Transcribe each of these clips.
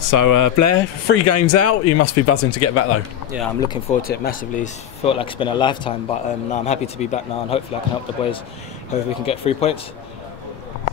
So, uh, Blair, three games out, you must be buzzing to get back though. Yeah, I'm looking forward to it massively. It's felt like it's been a lifetime, but um, no, I'm happy to be back now and hopefully I can help the boys. Hopefully we can get three points.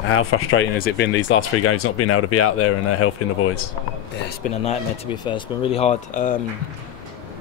How frustrating has it been these last three games not being able to be out there and uh, helping the boys? Yeah, it's been a nightmare to be fair. It's been really hard. Um,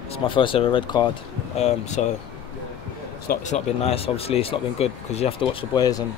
it's my first ever red card, um, so it's not it's not been nice. Obviously, it's not been good because you have to watch the boys, and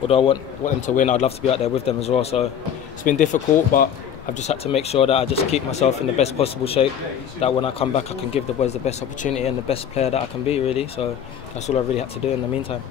although I want want them to win, I'd love to be out there with them as well. So it's been difficult, but I've just had to make sure that I just keep myself in the best possible shape. That when I come back, I can give the boys the best opportunity and the best player that I can be. Really, so that's all I really had to do in the meantime.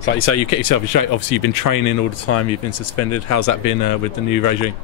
So, like you say, you kept yourself in shape. Obviously, you've been training all the time. You've been suspended. How's that been uh, with the new regime?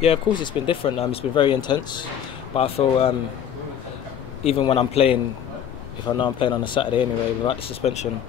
Yeah, of course, it's been different. Um, it's been very intense, but I feel um, even when I'm playing, if I know I'm playing on a Saturday anyway, without the suspension,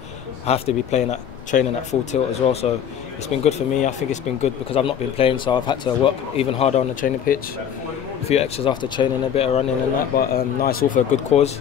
I have to be playing at training at full tilt as well. So it's been good for me. I think it's been good because I've not been playing, so I've had to work even harder on the training pitch. A few extras after training, a bit of running and that, but um, nice, all for a good cause.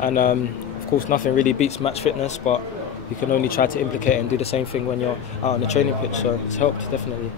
And um, of course, nothing really beats match fitness, but you can only try to implicate and do the same thing when you're out on the training pitch. So it's helped definitely.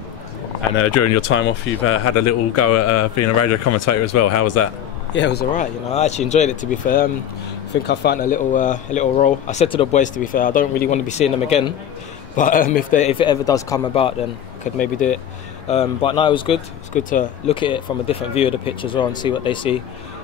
And uh, during your time off, you've uh, had a little go at uh, being a radio commentator as well. How was that? Yeah, it was alright. You know, I actually enjoyed it. To be fair, um, I think I found a little uh, a little role. I said to the boys, to be fair, I don't really want to be seeing them again, but um, if they, if it ever does come about, then I could maybe do it. Um, but no, it was good. It's good to look at it from a different view of the pitch as well and see what they see.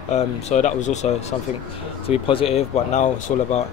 Um, so that was also something to be positive. But now it's all about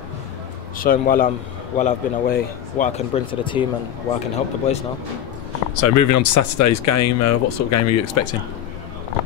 showing while I'm while I've been away what I can bring to the team and what I can help the boys now. So moving on to Saturday's game, uh, what sort of game are you expecting?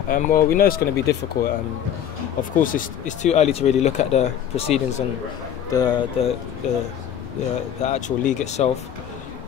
Um, well, we know it's going to be difficult. Um, of course, it's, it's too early to really look at the proceedings and the the, the, the, the actual league itself.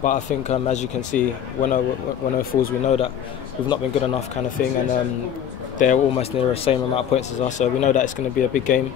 But I think, um, as you can see, when I, when I falls, we know that we've not been good enough, kind of thing, and um, they're almost near the same amount of points as us. So we know that it's going to be a big game.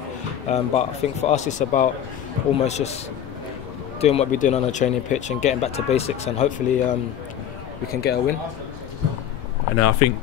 Um, but I think for us, it's about almost just doing what we're doing on a training pitch and getting back to basics, and hopefully um, we can get a win. And I think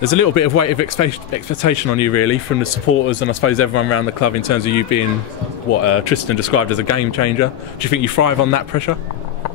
there's a little bit of weight of expectation on you, really, from the supporters and I suppose everyone around the club in terms of you being what uh, Tristan described as a game changer. Do you think you thrive on that pressure?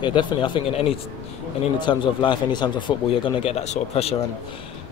Yeah, definitely. I think in any in any terms of life, any terms of football, you're going to get that sort of pressure, and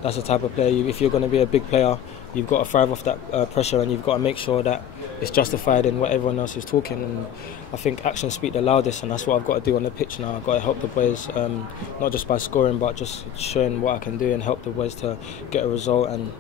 that's the type of player. You, if you're going to be a big player, you've got to thrive off that uh, pressure, and you've got to make sure that it's justified in what everyone else is talking. And I think actions speak the loudest, and that's what I've got to do on the pitch now. I've got to help the boys, um, not just by scoring, but just showing what I can do and help the boys to get a result and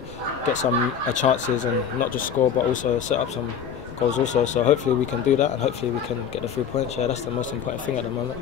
get some uh, chances, and not just score, but also set up some goals also. So hopefully we can do that, and hopefully we can get the three points. Yeah, that's the most important thing at the moment.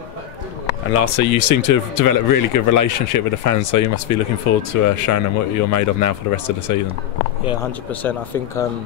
And lastly, you seem to have developed a really good relationship with the fans, so you must be looking forward to uh, showing them what you're made of now for the rest of the season. Yeah, 100%. I think um,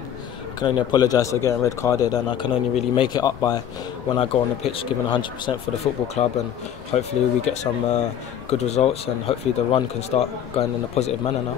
I can only apologise for getting red carded, and I can only really make it up by when I go on the pitch, giving 100% for the football club, and hopefully we get some uh, good results, and hopefully the run can start going in a positive manner now.